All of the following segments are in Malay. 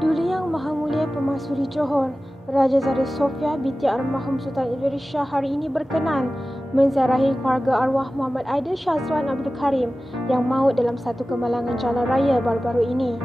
Duli Yang Maha Mulia Pemaisuri Johor, Raja Zahra Sofia binti Almarhum Sultan Idris Shah hari ini berkenan menziarahi keluarga arwah Muhammad Aidil Syazwan Abdul Karim yang maut dalam satu kemalangan jalan raya baru-baru ini.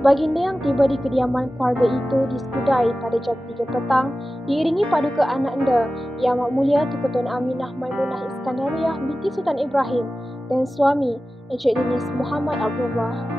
Baginda yang tiba di kediaman keluarga itu di Skudai pada jam 3 petang diiringi paduka anak anda Yang Mulia Tuku Tuan Aminah Maimunah Iskandariah binti Sultan Ibrahim dan suami Encik Dinis Muhammad Abdullah.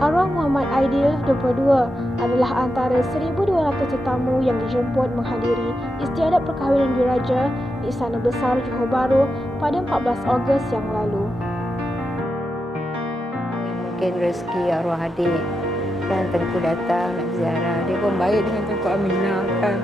Arwah Muhammad Aidil 22 adalah antara 1,200 tetamu yang dijemput menghadiri istiadat perkahwinan diraja di Istana Besar Johor Bahru pada 14 Ogos yang lalu. Mungkin rezeki arwah adik kan Tengku datang nak ziarah. Dia pun baik dengan Tengku Aminah kan.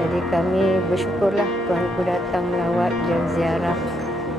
Jadi kami bersyukurlah Tuanku datang melawat dan ziarah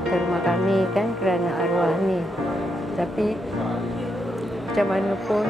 ke rumah kami kan kerana arwah ni. Tapi macam mana pun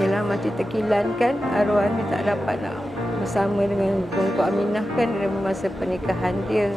ialah macam terkilan kan arwah ni tak dapat nak bersama dengan Tuanku Aminah kan dalam masa pernikahan dia.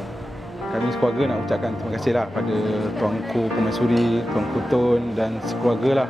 Kami sekeluarga nak ucapkan terima kasihlah pada Tuanku Pemaisuri, Tuanku Tun dan sekeluarga lah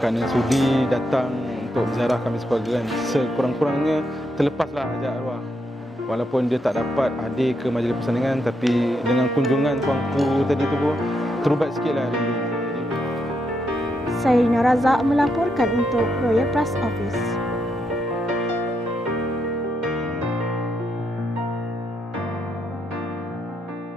kerana sudi datang untuk ziarah kami sekeluarga kan. Sekurang-kurangnya terlepaslah ajak arwah. Walaupun dia tak dapat hadir ke majlis persandingan tapi dengan kunjungan tuanku tadi tu pun terubat sikitlah rindu. Sairina Razak melaporkan untuk Royal Press Office.